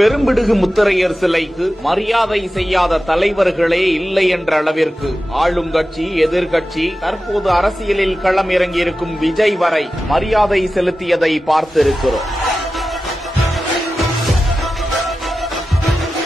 பெரும்பிடுகு முத்தரையர் சிலைக்கு மரியாதை செய்யாத தலைவர்களே இல்லை என்ற அளவிற்கு ஆளும் கட்சி எதிர்கட்சி தற்போது அரசியலில் களம் இறங்கியிருக்கும் விஜய் வரை மரியாதை செலுத்தியதை பார்த்திருக்கிறோம்.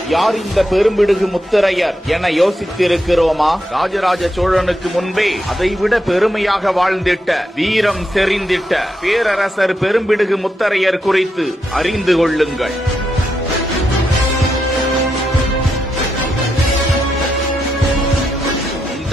யார் இந்த பெரும்பிடுகு முத்தரையர் என யோசித்திருக்கிறோமா? ராஜராஜ சோழனுக்கு முன்பே அதைவிட பெருமையாக வாழ்ந்திட்ட வீரம் செறிந்திட்ட பேரரசர் பெரும்பிடுகு முத்தரையர் குறித்து அறிந்து கொள்ளுங்கள்.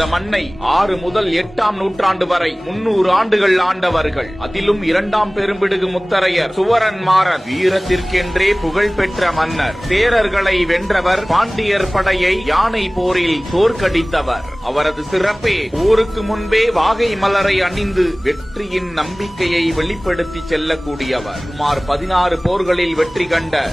இந்த மண்ணை ஆறு முதல் எட்டாம் நூற்றாண்டு வரை முன்னூறு ஆண்டுகள் ஆண்டவர்கள். அதிலும் இரண்டாம் பெரும்பிடுகு முத்தரையர் சுவரன் மாறன். வீரத்திற்கென்றே புகழ் பெற்ற மன்னர். தேரர்களை வென்றவர் பாண்டியர் படையை யானை போரில் தோற்கடித்தவர். அவரது சிறப்பே போருக்கு முன்பே வாகை மலரை அணிந்து வெற்றியின் நம்பிக்கையை வெளிப்படுத்தி செல்லக்கூடியவர். சுமார் பதினாறு போர்களில் வெற்றி கண்ட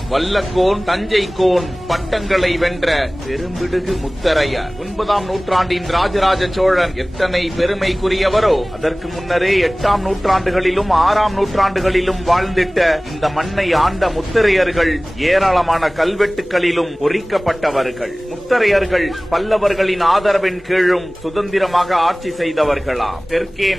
வல்லக்கோன் தஞ்சை கோன் பட்டங்களை வென்ற பெரும்பிடுகு முத்தரையர். ஒன்பதாம் நூற்றாண்டின் ராஜராஜ சோழன் எத்தனை பெருமைக்குரியவரோ அதற்கு முன்னரே எட்டாம் நூற்றாண்டுகளிலும் ஆறாம் நூற்றாண்டுகளிலும் வாழ்ந்திட்ட இந்த மண்ணை ஆண்ட முத்தரையர்கள் ஏராளமான கல்வெட்டுகளிலும் பொறிக்கப்பட்டவர்கள். முத்தரையர்கள் பல்லவர்களின் ஆதரவின் கீழும் சுதந்திரமாக ஆட்சி செய்தவர்களாம். தெற்கே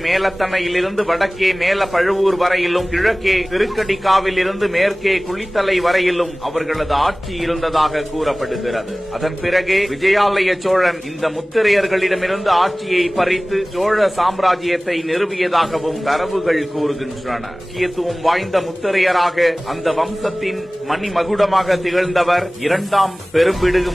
மேலத்தனையிலிருந்து வடக்கே மேல பழுவூர் வரையிலும் கிழக்கே திருக்கடிக்காவில் இருந்து மேற்கே குளித்தலை வரையிலும் அவர்களது ஆட்சி இருந்ததாக கூறப்படுகிறது. அதன் பிறகே விஜயாலய சோழன் இந்த முத்திரையர்களிடம் முத்திரையர்களிடமிருந்து ஆட்சியை பறித்து சோழ சாம்ராஜ்யத்தை நிறுவியதாகவும் தரவுகள் கூறுகின்றன. முக்கியத்துவம் வாய்ந்த முத்திரையராக அந்த வம்சத்தின் மணிமகுடமாக திகழ்ந்தவர் இரண்டாம் பெரும்பிடுகு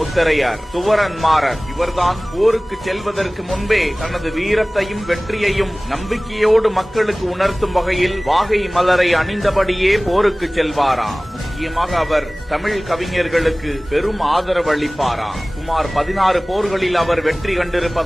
முத்திரையர் துவரன் மாறர். இவர்தான் போருக்கு செல்வதற்கு முன்பே தனது வீரத்தையும் வெற்றியையும் நம்பிக்கையோடு மக்களுக்கு உணர்த்தும் வகையில் வாகை மலரை அணிந்தபடியே போருக்கு செல்வாராம் முக்கியமாக அவர் தமிழ் கவிஞர்களுக்கு பெரும் ஆதரவு அளிப்பாராம் சுமார் பதினாறு போர்களில் அவர் வெற்றி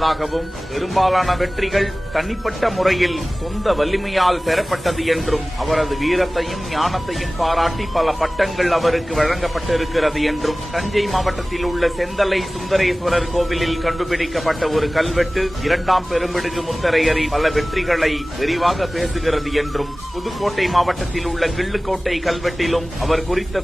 கண்டிருப்பதாகவும் பெரும்பாலான வெற்றிகள் தனிப்பட்ட முறையில் சொந்த வலிமையால் பெறப்பட்டது என்றும் அவரது வீரத்தையும் ஞானத்தையும் பாராட்டி பல பட்டங்கள் அவருக்கு வழங்கப்பட்டிருக்கிறது என்றும் தஞ்சை மாவட்டத்தில் உள்ள செந்தலை சுந்தரேஸ்வரர் கோவிலில் கண்டுபிடிக்கப்பட்ட ஒரு கல்வெட்டு இரண்டாம் பெரும்பிடுகு முத்தரையரின் பல வெற்றிகளை விரிவாக பேசுகிறது என்றும் புதுக்கோட்டை மாவட்டத்தில் உள்ள கிள்ளுக்கோட்டை கல்வெட்டிலும் அவர் குறித்த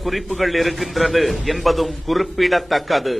குறிப்புகள் இருக்கின்றது என்பதும் குறிப்பிடத்தக்கது.